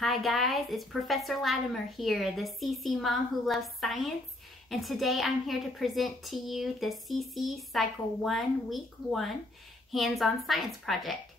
Hi guys, it's Professor Latimer here, the CC mom who loves science. And today I'm here to present to you the CC Cycle 1 Week 1 Hands-on Science Project.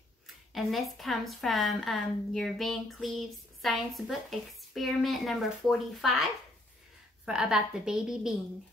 And this comes from um, your VanCleave's Science Book Experiment number 45 for, about the baby bean.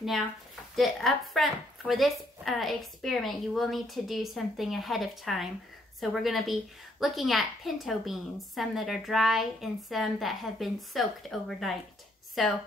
Now, the, up front for this uh, experiment, you will need to do something ahead of time. So we're going to be looking at pinto beans, some that are dry and some that have been soaked overnight. So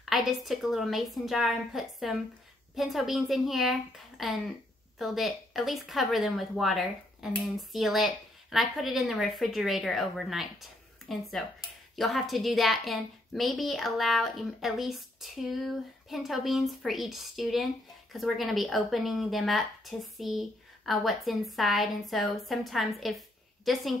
I just took a little mason jar and put some pinto beans in here and filled it, at least cover them with water and then seal it. And I put it in the refrigerator overnight. And so you'll have to do that and maybe allow at least two pinto beans for each student because we're going to be opening them up to see uh, what's inside. And so sometimes if, just in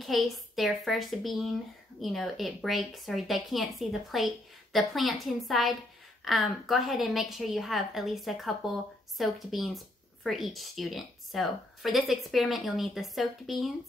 case their first bean, you know, it breaks or they can't see the plate, the plant inside, um, go ahead and make sure you have at least a couple soaked beans for each student. So for this experiment, you'll need the soaked beans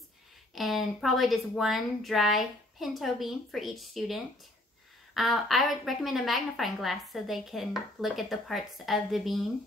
and probably just one dry pinto bean for each student. Uh, I would recommend a magnifying glass so they can look at the parts of the bean.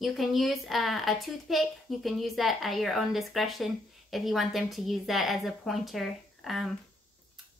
You can use a, a toothpick. You can use that at your own discretion if you want them to use that as a pointer um,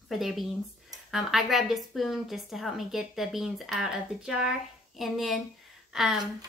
for their beans. Um, I grabbed a spoon just to help me get the beans out of the jar. And then um,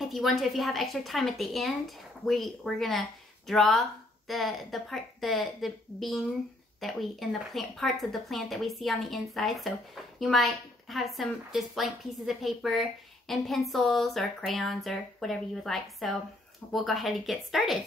if you want to, if you have extra time at the end, we, we're to draw the, the part, the, the bean that we, in the plant, parts of the plant that we see on the inside. So you might have some just blank pieces of paper and pencils or crayons or whatever you would like. So we'll go ahead and get started.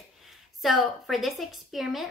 So for this experiment,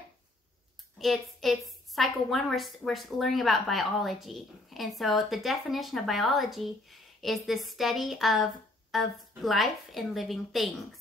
it's it's cycle one, we're, we're learning about biology. And so the definition of biology is the study of, of life and living things.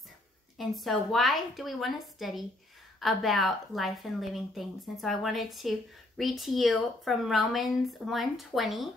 And so why do we want to study about life and living things? And so I wanted to read to you from Romans 120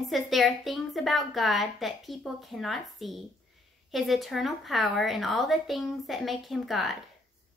it says, There are things about God that people cannot see, his eternal power and all the things that make him God.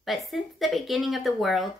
But since the beginning of the world,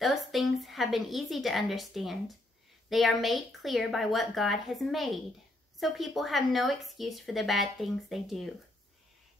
those things have been easy to understand. They are made clear by what God has made. So people have no excuse for the bad things they do.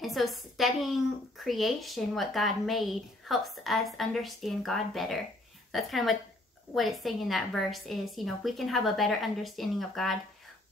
And so studying creation, what God made, helps us understand God better. That's kind of what, what it's saying in that verse is, you know, if we can have a better understanding of God,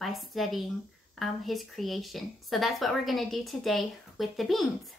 by studying um, his creation. So that's what we're going to do today with the beans.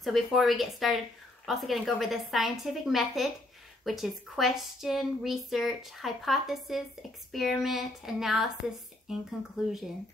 So before we get started, we're also going to go over the scientific method, which is question, research, hypothesis, experiment, analysis, and conclusion.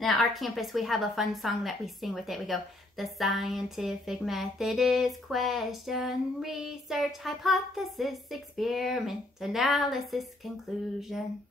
And at our campus, we have a fun song that we sing with it. We go, the scientific method is question, research, hypothesis, experiment, analysis, conclusion.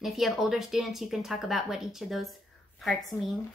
And if you have older students, you can talk about what each of those parts mean.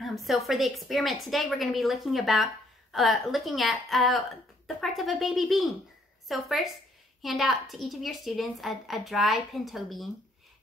Um, so for the experiment today, we're going to be looking about uh, looking at uh, the parts of a baby bean. So first, hand out to each of your students a, a dry pinto bean,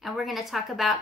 and we're going to talk about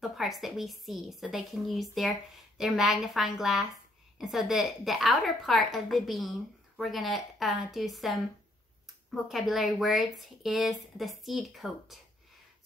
the parts that we see, so they can use their their magnifying glass. And so the the outer part of the bean, we're going to uh, do some vocabulary words is the seed coat.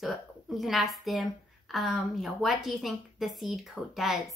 So you can ask them, um, you know, what do you think the seed coat does?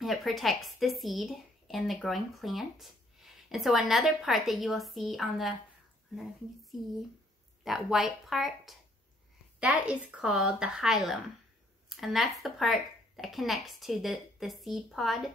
It protects the seed and the growing plant. And so another part that you will see on the, I don't know if you can see that white part, that is called the hilum. And that's the part that connects to the, the seed pod.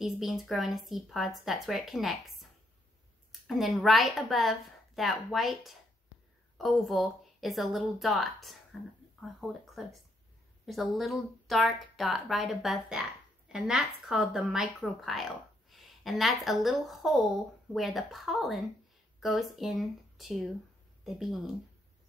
These beans grow in a seed pod, so that's where it connects. And then right above that white oval is a little dot. I'll hold it close. There's a little dark dot right above that. And that's called the micropyle. And that's a little hole where the pollen goes into the bean.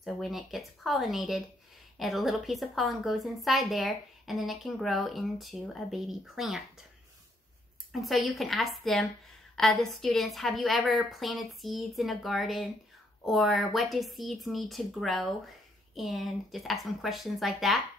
So when it gets pollinated, and a little piece of pollen goes inside there and then it can grow into a baby plant. And so you can ask them, uh, the students, have you ever planted seeds in a garden? Or what do seeds need to grow and just ask them questions like that.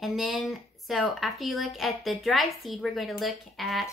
And then, so after you look at the dry seed, we're going to look at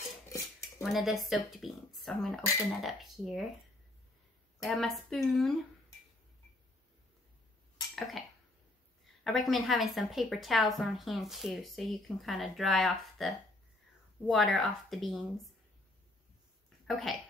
one of the soaked beans. So I'm going to open that up here. Grab my spoon. Okay, I recommend having some paper towels on hand too so you can kind of dry off the water off the beans. Okay,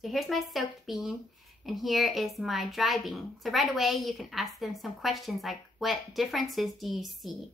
so here's my soaked bean and here is my dry bean. So right away you can ask them some questions like what differences do you see?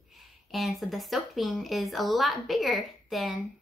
And so the soaked bean is a lot bigger than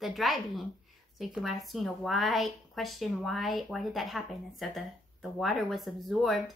the dry bean. So you can ask, you know, why, question why, why did that happen? And so the, the water was absorbed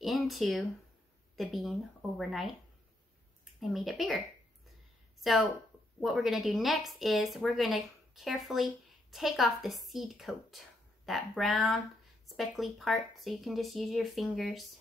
into the bean overnight and made it bigger. So what we're gonna do next is we're gonna carefully take off the seed coat, that brown speckly part. So you can just use your fingers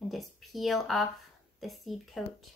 and just peel off the seed coat.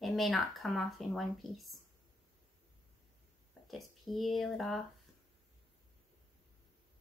It may not come off in one piece. But just peel it off.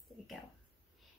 There you go.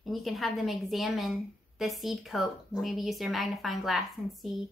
And you can have them examine the seed coat, maybe use their magnifying glass and see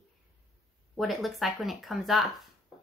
what it looks like when it comes off.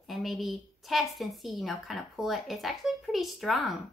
And maybe test and see, you know, kind of pull it. It's actually pretty strong.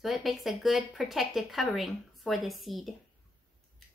So it makes a good protective covering for the seed,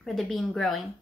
for the bean growing.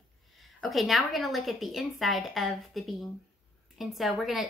Okay, now we're gonna look at the inside of the bean. And so we're gonna,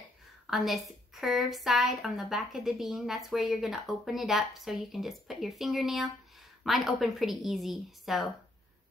on this curved side on the back of the bean, that's where you're gonna open it up so you can just put your fingernail. Mine opened pretty easy, so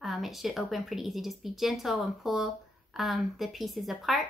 um, it should open pretty easy. Just be gentle and pull um, the pieces apart.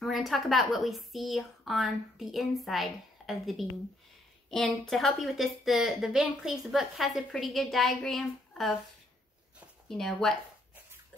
We're gonna talk about what we see on the inside of the bean. And to help you with this, the, the VanCleave's book has a pretty good diagram of, you know, what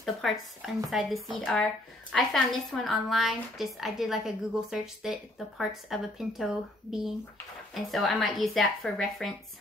the parts inside the seed are. I found this one online. Just I did like a Google search that the parts of a pinto bean. And so I might use that for reference.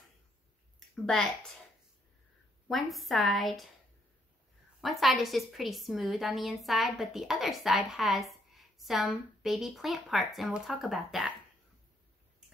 But one side, one side is just pretty smooth on the inside, but the other side has some baby plant parts and we'll talk about that.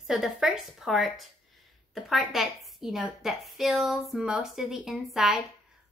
So the first part, the part that's, you know, that fills most of the inside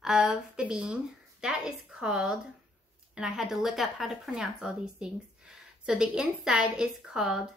of the bean, that is called, and I had to look up how to pronounce all these things. So the inside is called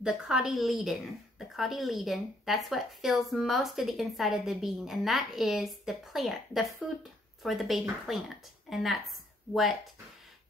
the cotyledon. The cotyledon, that's what fills most of the inside of the bean, and that is the plant, the food for the baby plant. And that's what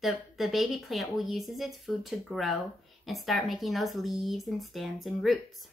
the, the baby plant will use as its food to grow and start making those leaves and stems and roots.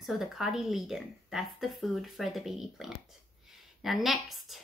So the cotyledon, that's the food for the baby plant. Now next,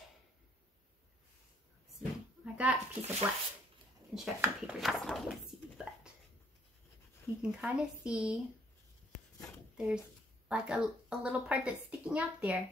see, I got a piece of black construction paper so you can see, but you can kind of see there's like a, a little part that's sticking out there.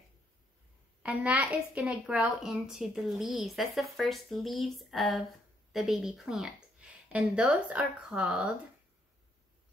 And that is gonna grow into the leaves. That's the first leaves of the baby plant. And those are called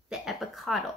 the epicotyl.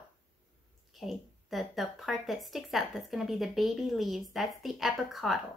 Okay, the, the part that sticks out, that's going to be the baby leaves. That's the epicotyl.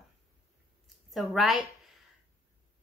So right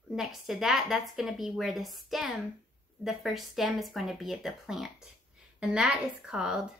next to that, that's going to be where the stem, the first stem is going to be at the plant. And that is called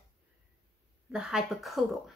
the hypocotyl.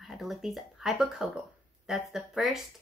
I had to look these up. Hypocotyl. That's the first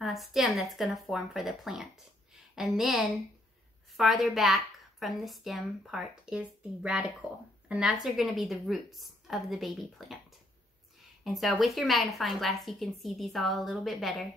uh, stem that's going to form for the plant. And then farther back from the stem part is the radicle. And that's are going to be the roots of the baby plant. And so with your magnifying glass, you can see these all a little bit better.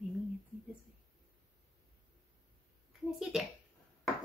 Maybe see this way. Can I see it there?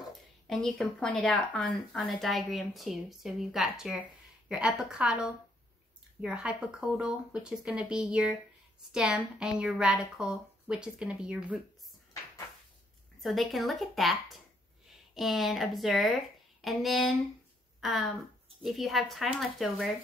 And you can point it out on, on a diagram too. So you've got your, your epicotyl, your hypocotyl, which is going to be your stem, and your radicle, which is going to be your roots. So they can look at that and observe. And then um, if you have time left over,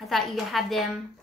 I thought you could have them,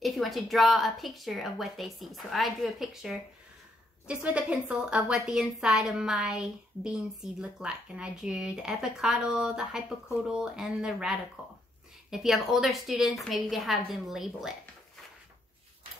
if you want to draw a picture of what they see. So I drew a picture just with a pencil of what the inside of my bean seed looked like. And I drew the epicotyl, the hypocotyl, and the radicle. If you have older students, maybe you can have them label it.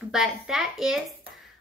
But that is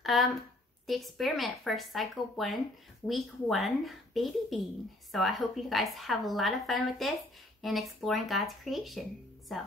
um, the experiment for cycle one, week one, baby bean. So I hope you guys have a lot of fun with this and exploring God's creation. So